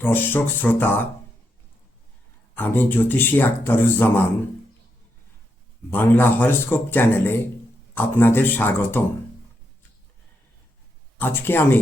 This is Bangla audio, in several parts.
দর্শক, শ্রোতা, আমি জ্যোতিষী আক্তারুজ্জামান, বাংলা হরস্কোপ চ্যানেলে আপনাদের স্বাগতম। আজকে আমি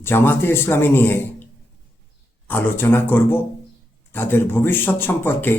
জামাতে ইসলামী নিয়ে আলোচনা করব, তাদের ভবিষ্যৎ সম্পর্কে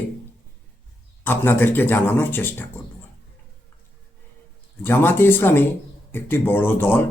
আপনাদেরকে জানানোর চেষ্টা করব। জামাতে ইসলামী একটি বড় দল,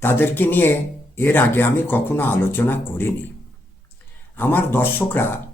তাদেরকে নিয়ে এর আগে আমি কখনো আলোচনা করিনি। আমার দর্শকরা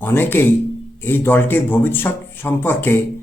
অনেকেই এই দলটির ভবিষ্যৎ সম্পর্কে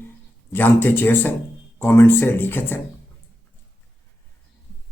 জানতে চেয়েছেন কমেন্টসে লিখেছেন।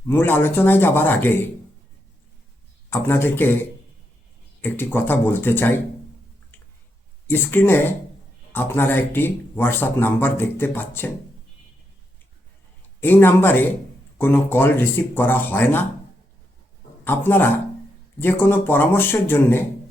মূল আলোচনায় যাবার আগে আপনাদেরকে একটি কথা বলতে চাই। স্ক্রিনে আপনারা একটি হোয়াটসঅ্যাপ নাম্বার দেখতে পাচ্ছেন। এই নাম্বারে কোনো কল রিসিভ করা হয় না। আপনারা যে কোনো পরামর্শের জন্যে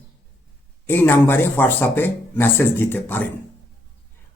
এই নাম্বারে হোয়াটসঅ্যাপে মেসেজ দিতে পারেন।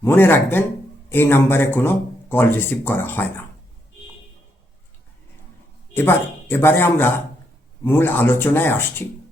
মনে রাখবেন, এই নাম্বারে কোনো কল রিসিভ করা হয় না। এবার, এবারে আমরা মূল আলোচনায় আসছি।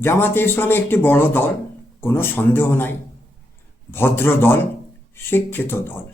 জামাতে ইসলামে একটি বড় দল, কোনো সন্দেহ নাই। ভদ্র দল, শিক্ষিত দল।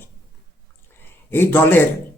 এই দলের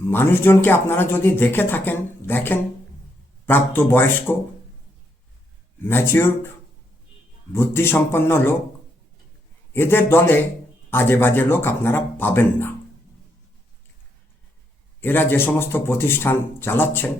মানুষজনকে আপনারা যদি দেখে থাকেন দেখেন প্রাপ্ত বয়স্ক ম্যাচিউরড বুদ্ধিসম্পন্ন লোক, এদের দলে আজে বাজে লোক আপনারা পাবেন না। এরা যে সমস্ত প্রতিষ্ঠান চালাচ্ছেন,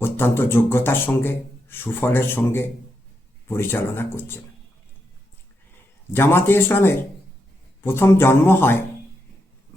অত্যন্ত যোগ্যতার সঙ্গে, সুফলের সঙ্গে পরিচালনা করছেন। জামাতে ইসলামের প্রথম জন্ম হয়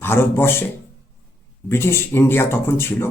ভারতবর্ষে, ব্রিটিশ ইন্ডিয়া তখন ছিল।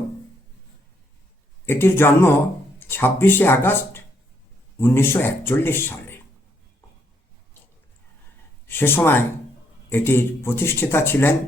এটির জন্ম ছাব্বিশে আগস্ট উনিশশো একচল্লিশ সালে। সে সময় এটির প্রতিষ্ঠাতা ছিলেন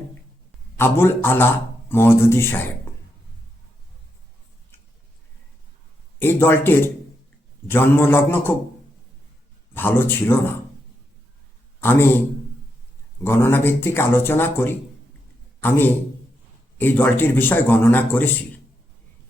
আবুল আলা মওদুদি সাহেব। এই দলটির জন্মলগ্ন খুব ভালো ছিল না। আমি গণনা ভিত্তিক আলোচনা করি। আমি এই দলটির বিষয় গণনা করেছি।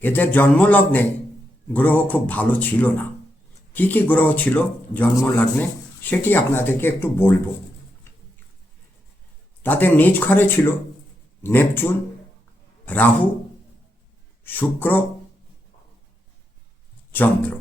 এদের জন্মলগ্নে গ্রহ খুব ভালো ছিল না। কি কি গ্রহ ছিল জন্মলগ্নে সেটি আপনাদেরকে একটু বলব। তাদের নিজ ঘরে ছিল নেপচুন, রাহু, শুক্র, চন্দ্র।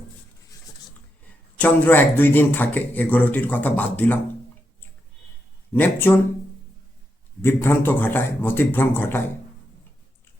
চন্দ্র এক দুই দিন থাকে, এ গ্রহটির কথা বাদ দিলাম। নেপচুন বিভ্রান্ত ঘটায়, মতিভ্রম ঘটায়।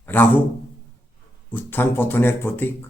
রাহু উত্থান পতনের প্রতীক।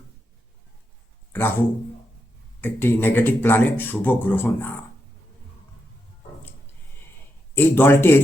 রাহু একটি নেগেটিভ প্ল্যানেট শুভ গ্রহ না। এই দলটির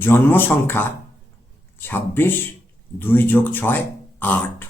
জন্ম সংখ্যা ছাব্বিশ, দুই যোগ ছয়, আট।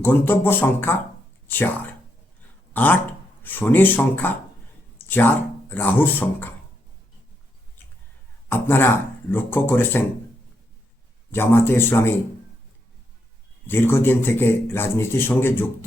গন্তব্য সংখ্যা চার। আট শনির সংখ্যা, চার রাহুর সংখ্যা। আপনারা লক্ষ্য করেছেন জামাতে ইসলামী দীর্ঘদিন থেকে রাজনীতির সঙ্গে যুক্ত।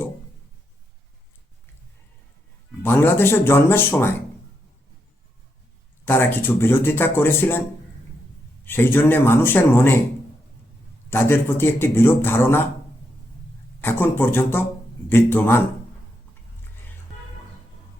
বাংলাদেশের জন্মের সময় তারা কিছু বিরোধিতা করেছিলেন। সেই জন্যে মানুষের মনে তাদের প্রতি একটি বিরূপ ধারণা এখন পর্যন্ত বিদ্যমান।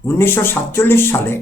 উনিশশো সাতচল্লিশ সালে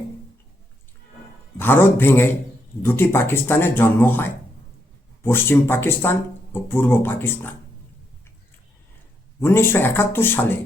ভারত ভেঙে দুটি পাকিস্তানের জন্ম হয়, পশ্চিম পাকিস্তান ও পূর্ব পাকিস্তান। উনিশশো একাত্তর সালে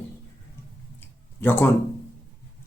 যখন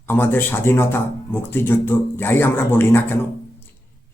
আমাদের স্বাধীনতা, মুক্তিযুদ্ধ, যাই আমরা বলি না কেন,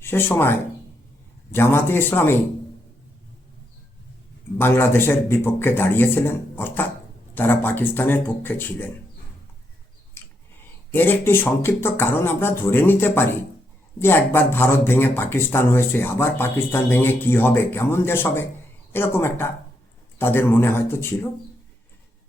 সে সময় জামাতে ইসলামী বাংলাদেশের বিপক্ষে দাঁড়িয়েছিলেন, অর্থাৎ তারা পাকিস্তানের পক্ষে ছিলেন। এর একটি সংক্ষিপ্ত কারণ আমরা ধরে নিতে পারি যে একবার ভারত ভেঙে পাকিস্তান হয়েছে, আবার পাকিস্তান ভেঙে কি হবে, কেমন দেশ হবে, এরকম একটা তাদের মনে হয়তো ছিল।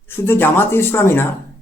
শুধু জামাতে ইসলামী না,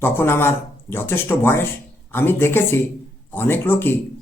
তখন আমার যথেষ্ট বয়স। আমি দেখেছি অনেক লোকই,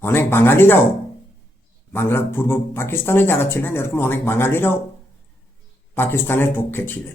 অনেক বাঙালিরাও, বাংলা, পূর্ব পাকিস্তানে যারা ছিলেন, এরকম অনেক বাঙালিরাও পাকিস্তানের পক্ষে ছিলেন।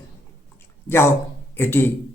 যা হোক, এটি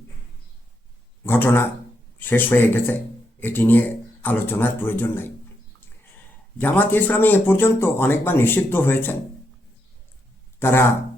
ঘটনা শেষ হয়ে গেছে। এটি নিয়ে আলোচনার প্রয়োজন নাই। জামাত ইসলামী এ পর্যন্ত অনেকবার নিষিদ্ধ হয়েছেন। তারা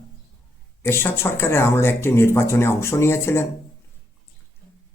এরশাদ সরকারের আমলে একটি নির্বাচনে অংশ নিয়েছিলেন।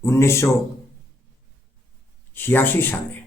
উনিশশো ছিয়াশি সালে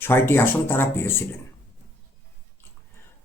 ছয়টি আসন তারা পেয়েছিলেন।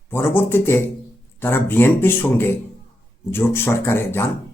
পরবর্তীতে তারা বিএনপির সঙ্গে জোট সরকারে যান।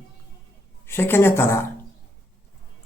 সেখানে তারা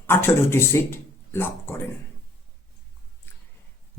আঠেরোটি সিট লাভ করেন।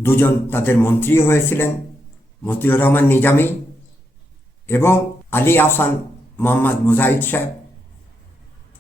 দুজন তাদের মন্ত্রী হয়েছিলেন, মতিউর রহমান নিজামী এবং আলী আহসান মোহাম্মদ মুজাহিদ সাহেব,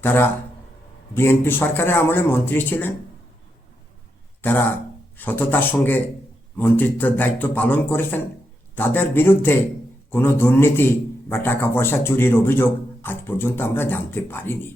তারা বিএনপি সরকারের আমলে মন্ত্রী ছিলেন। তারা সততার সঙ্গে মন্ত্রিত্বের দায়িত্ব পালন করেছেন। তাদের বিরুদ্ধে কোনো দুর্নীতি বা টাকা পয়সা চুরির অভিযোগ আজ পর্যন্ত আমরা জানতে পারিনি।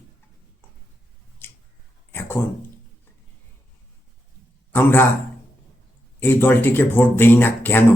এখন আমরা এই দলটিকে ভোট দেই না কেন?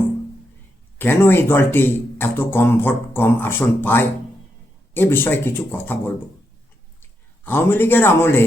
কেন এই দলটি এত কম ভোট, কম আসন পায়? এ বিষয়ে কিছু কথা বলব। আওয়ামী লীগের আমলে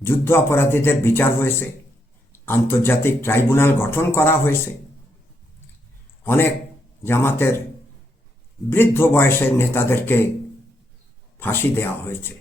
যুদ্ধ অপরাধীদের বিচার হয়েছে, আন্তর্জাতিক ট্রাইব্যুনাল গঠন করা হয়েছে। অনেক জামাতের বৃদ্ধ বয়সের নেতাদেরকে ফাঁসি দেওয়া হয়েছে।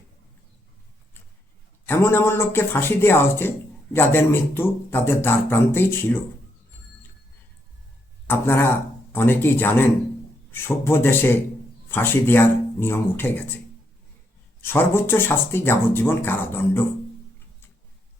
এমন এমন লোককে ফাঁসি দেওয়া হয়েছে যাদের মৃত্যু তাদের দ্বার প্রান্তেই ছিল। আপনারা অনেকেই জানেন, সভ্য দেশে ফাঁসি দেওয়ার নিয়ম উঠে গেছে। সর্বোচ্চ শাস্তি যাবজ্জীবন কারাদণ্ড।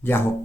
যা হোক,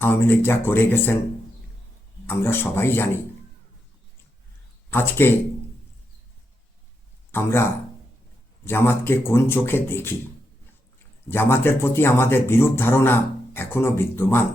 আওয়ামী লীগ যা করে গেছেন, আমরা সবাই জানি। আজকে আমরা জামাতকে কোন চোখে দেখি? জামাতের প্রতি আমাদের বিরূপ ধারণা এখনও বিদ্যমান।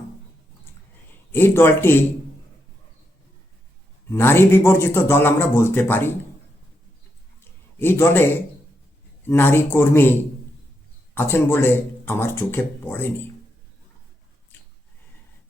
এই দলটি নারী বিবর্জিত দল আমরা বলতে পারি। এই দলে নারী কর্মী আছেন বলে আমার চোখে পড়েনি।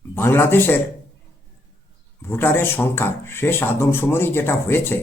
বাংলাদেশের ভোটারের সংখ্যা শেষ আদমশুমারি যেটা হয়েছে,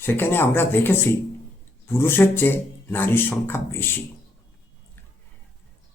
সেখানে আমরা দেখেছি পুরুষের চেয়ে নারীর সংখ্যা বেশি।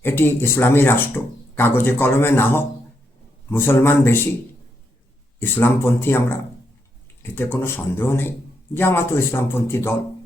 এটি ইসলামী রাষ্ট্র, কাগজে কলমে না হোক, মুসলমান বেশি, ইসলামপন্থী আমরা। এতে কোনো সন্দেহ নেই জামাতও ইসলামপন্থী দল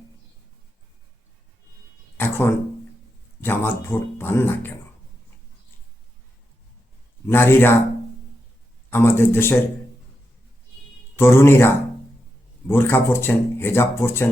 এখন জামাত ভোট পান না কেন? নারীরা আমাদের দেশের তরুণীরা বোরখা পরছেন, হেজাব পরছেন,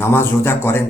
নামাজ রোজা করেন,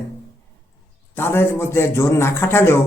তাদের মধ্যে জোর না খাটালেও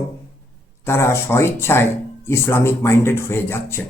তারা স্বইচ্ছায় ইসলামিক মাইন্ডেড হয়ে যাচ্ছেন।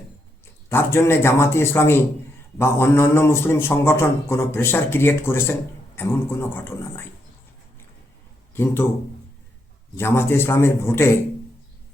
তার জন্যে জামাতে ইসলামী বা অন্য অন্য মুসলিম সংগঠন কোনো প্রেশার ক্রিয়েট করেছেন, এমন কোনো ঘটনা নাই। কিন্তু জামাতে ইসলামের ভোটে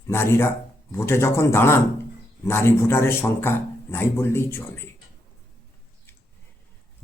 নারীরা, ভোটে যখন দাঁড়ান, নারী ভোটারের সংখ্যা নাই বললেই চলে।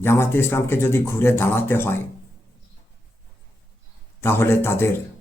জামাতে ইসলামকে যদি ঘুরে দাঁড়াতে হয়, তাহলে তাদের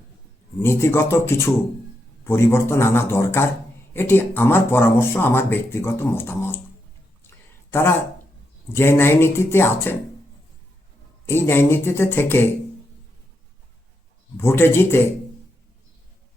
নীতিগত কিছু পরিবর্তন আনা দরকার। এটি আমার পরামর্শ, আমার ব্যক্তিগত মতামত। তারা যে ন্যায় নীতিতে আছেন, এই ন্যায় নীতিতে থেকে ভোটে জিতে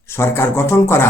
সরকার গঠন করা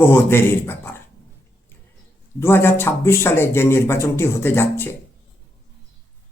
বহু দেরির ব্যাপার। দু হাজার ছাব্বিশ সালে যে নির্বাচনটি হতে যাচ্ছে,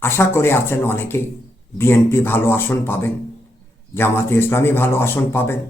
আশা করে আছেন অনেকেই, বিএনপি ভালো আসন পাবেন, জামাতে ইসলামী ভালো আসন পাবেন,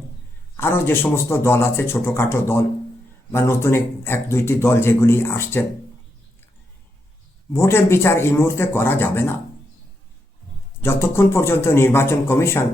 আরও যে সমস্ত দল আছে, ছোটোখাটো দল বা নতুন এক এক দুইটি দল যেগুলি আসছেন, ভোটের বিচার এই মুহূর্তে করা যাবে না। যতক্ষণ পর্যন্ত নির্বাচন কমিশন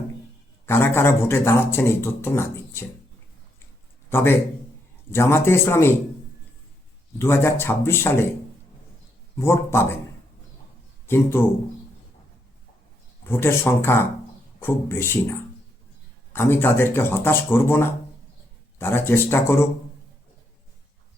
কারা কারা ভোটে দাঁড়াচ্ছেন এই তথ্য না দিচ্ছেন। তবে জামাতে ইসলামী দু হাজার ছাব্বিশ সালে ভোট পাবেন। কিন্তু ভোটের সংখ্যা খুব বেশি না। আমি তাদেরকে হতাশ করব না। তারা চেষ্টা করুক,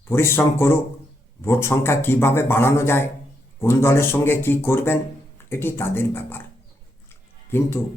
পরিশ্রম করুক, ভোট সংখ্যা কীভাবে বাড়ানো যায়, কোন দলের সঙ্গে কি করবেন, এটি তাদের ব্যাপার। কিন্তু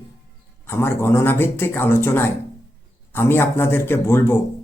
আমার গণনাভিত্তিক আলোচনায় আমি আপনাদেরকে বলব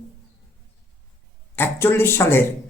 একচল্লিশ সালের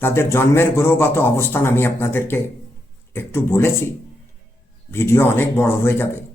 তাদের জন্মের গ্রহগত অবস্থান আমি আপনাদেরকে একটু বলেছি। ভিডিও অনেক বড় হয়ে যাবে।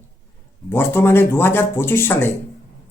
বর্তমানে দু হাজার পঁচিশ সালে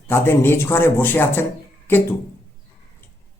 তাদের নিজ ঘরে বসে আছেন কেতু।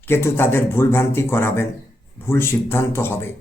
কেতু তাদের ভুলভ্রান্তি করাবেন, ভুল সিদ্ধান্ত হবে।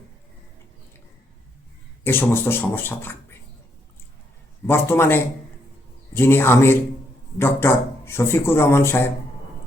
এ সমস্ত সমস্যা থাকবে। বর্তমানে যিনি আমির, ডক্টর শফিকুর রহমান সাহেব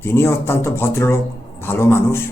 তিনি অত্যন্ত ভদ্রলোক, ভালো মানুষ।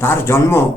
তার জন্ম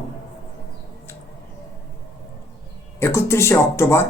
একত্রিশে অক্টোবর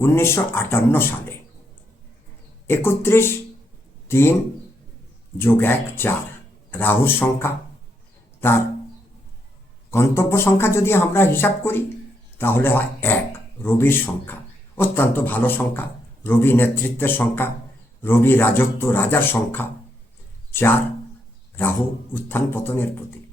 উনিশশো আটান্ন সালে। একত্রিশ তিন যোগ এক চার, রাহুর সংখ্যা। তার গন্তব্য সংখ্যা যদি আমরা হিসাব করি, তাহলে হয় এক, রবির সংখ্যা। অত্যন্ত ভালো সংখ্যা, রবি নেতৃত্বের সংখ্যা, রবি রাজত্ব রাজার সংখ্যা। চার, রাহু উত্থান পতনের প্রতীক।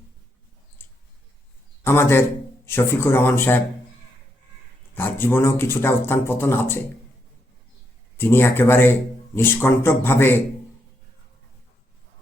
আমাদের শফিকুর রহমান সাহেব, তার জীবনেও কিছুটা উত্থান পতন আছে। তিনি একেবারে নিষ্কণ্টকভাবে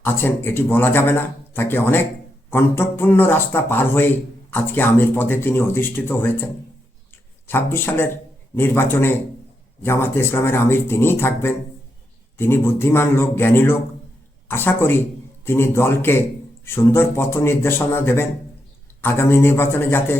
আছেন, এটি বলা যাবে না। তাকে অনেক কণ্টকপূর্ণ রাস্তা পার হয়েই আজকে আমির পদে তিনি অধিষ্ঠিত হয়েছেন। ছাব্বিশ সালের নির্বাচনে জামাতে ইসলামের আমির তিনিই থাকবেন। তিনি বুদ্ধিমান লোক, জ্ঞানী লোক। আশা করি তিনি দলকে সুন্দর পথ নির্দেশনা দেবেন। আগামী নির্বাচনে যাতে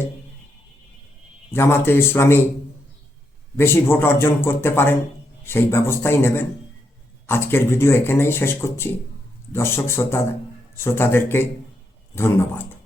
জামাতে ইসলামী বেশি ভোট অর্জন করতে পারেন, সেই ব্যবস্থাই নেবেন। আজকের ভিডিও এখানেই শেষ করছি। দর্শক, শ্রোতা, শ্রোতাদেরকে ধন্যবাদ।